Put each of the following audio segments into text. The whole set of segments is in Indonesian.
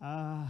Uh,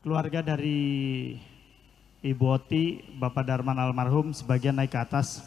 keluarga dari Ibu Oti, Bapak Darman almarhum sebagian naik ke atas.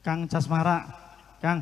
Kang Casmara, Kang.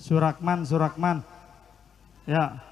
Surakman, Surakman. Ya.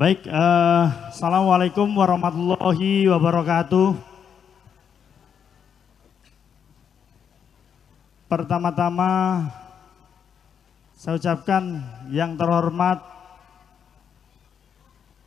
Baik, uh, Assalamualaikum warahmatullahi wabarakatuh. Pertama-tama saya ucapkan yang terhormat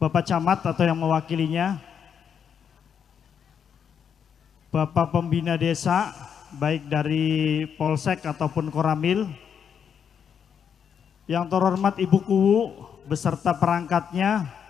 Bapak Camat atau yang mewakilinya, Bapak Pembina Desa, baik dari Polsek ataupun Koramil, yang terhormat Ibu Kuwu beserta perangkatnya,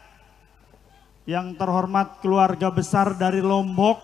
yang terhormat keluarga besar dari Lombok,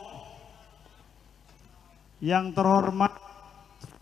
yang terhormat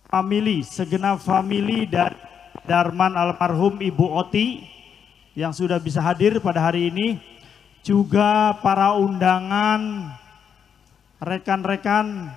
family, segenap family dari Darman almarhum Ibu Oti yang sudah bisa hadir pada hari ini, juga para undangan rekan-rekan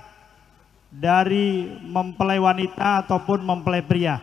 dari mempelai wanita ataupun mempelai pria.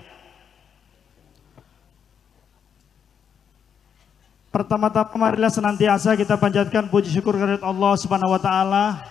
Pertama-tama marilah senantiasa kita panjatkan puji syukur kepada Allah Subhanahu wa taala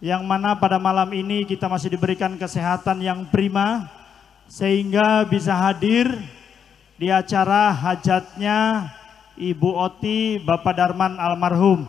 yang mana pada malam ini kita masih diberikan kesehatan yang prima sehingga bisa hadir di acara hajatnya Ibu Oti Bapak Darman almarhum.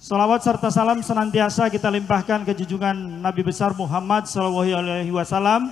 Salawat serta salam senantiasa kita limpahkan ke junjungan Nabi besar Muhammad sallallahu alaihi wasallam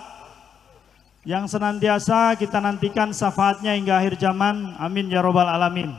yang senantiasa kita nantikan syafaatnya hingga akhir zaman. Amin ya robbal alamin.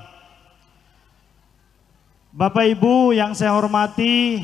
Bapak Ibu yang saya hormati,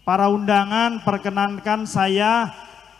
para undangan perkenankan saya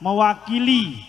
mewakili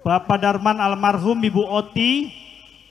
Bapak Darman almarhum Ibu Oti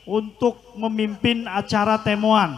untuk memimpin acara temuan.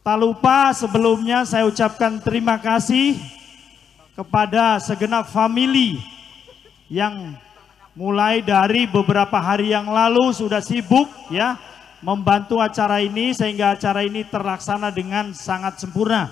Tak lupa sebelumnya saya ucapkan terima kasih kepada segenap family yang mulai dari beberapa hari yang lalu sudah sibuk ya membantu acara ini sehingga acara ini terlaksana dengan sangat sempurna.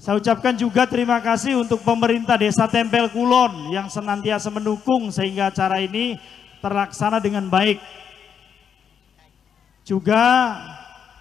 Saya ucapkan juga terima kasih untuk pemerintah Desa Tempel Kulon yang senantiasa mendukung sehingga acara ini terlaksana dengan baik. Juga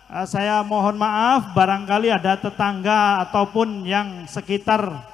eh, saya mohon maaf barangkali ada tetangga ataupun yang sekitar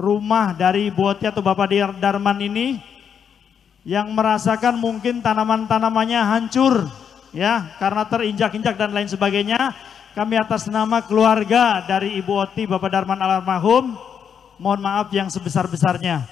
rumah dari Ibu Oti atau Bapak Darman ini yang merasakan mungkin tanaman-tanamannya hancur ya karena terinjak-injak dan lain sebagainya. Kami atas nama keluarga dari Ibu Oti Bapak Darman almarhum mohon maaf yang sebesar-besarnya.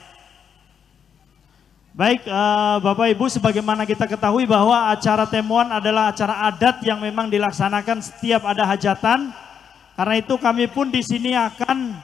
Baik eh, Bapak Ibu sebagaimana kita ketahui bahwa acara temuan adalah acara adat yang memang dilaksanakan setiap ada hajatan. Karena itu kami pun di sini akan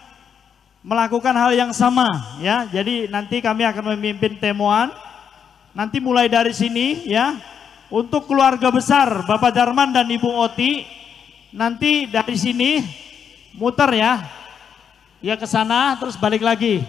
melakukan hal yang sama ya. Jadi nanti kami akan memimpin temuan. Nanti mulai dari sini ya. Untuk keluarga besar Bapak Darman dan Ibu Oti nanti dari sini muter ya. Ya ke sana terus balik lagi.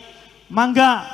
Mangga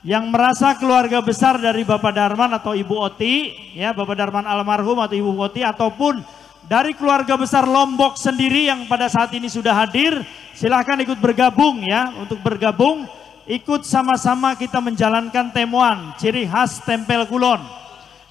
yang merasa keluarga besar dari Bapak Darman atau Ibu Oti ya Bapak Darman almarhum atau Ibu Oti ataupun dari keluarga besar Lombok sendiri yang pada saat ini sudah hadir Silahkan ikut bergabung ya, untuk bergabung ikut sama-sama kita menjalankan temuan ciri khas tempel kulon.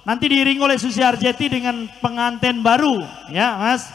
Nanti diiring oleh Susi Arjeti dengan pengantin baru ya mas.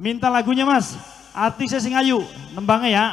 Minta lagunya mas, artisnya sing ayu, nembangnya ya.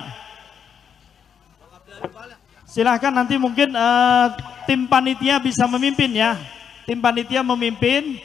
Silahkan nanti mungkin uh, tim panitia bisa memimpin ya. Tim panitia memimpin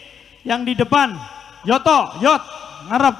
yang di depan. Yoto, Yot, ngarep.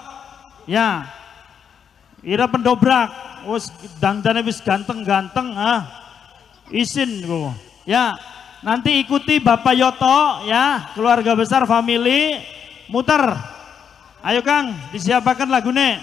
Ya. Ira pendobrak. Wis dandane wis ganteng-ganteng ah. Isin ku. Ya. Nanti ikuti Bapak Yoto ya, keluarga besar family muter. Ayo Kang, disiapkan lagunya.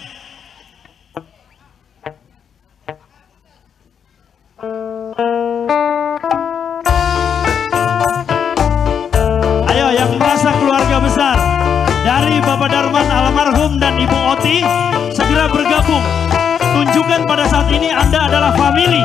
Tunjukkan pada saat ini Anda adalah family,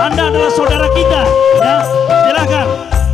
Anda adalah saudara kita. Ya, silakan,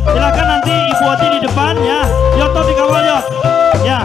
silakan nanti Ibu Buoti di depan ya. Yoto dikawal Yot. Ya.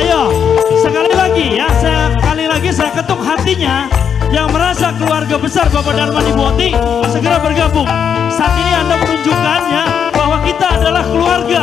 Ayo, sekali lagi ya, sekali lagi saya ketuk hatinya yang merasa keluarga besar Bapak Darman Ibu Oti segera bergabung. Saat ini Anda menunjukkan ya bahwa kita adalah keluarga.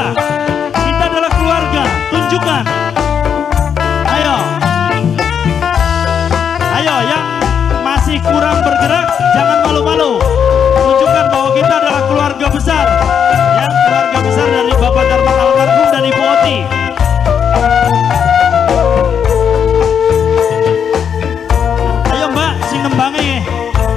Kita adalah keluarga. Tunjukkan. Kurang bergerak jangan malu-malu.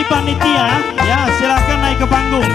bagi panitia ya silakan naik ke panggung.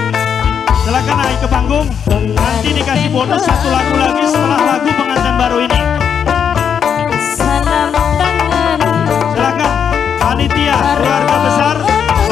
Silakan naik ke panggung. Nanti dikasih bonus satu lagu lagi setelah lagu pengantin baru ini. Silakan panitia keluarga besar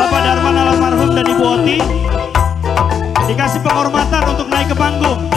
Bapak Darman almarhum dan Ibu Oti dikasih penghormatan untuk naik ke panggung.